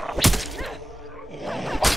Yeah.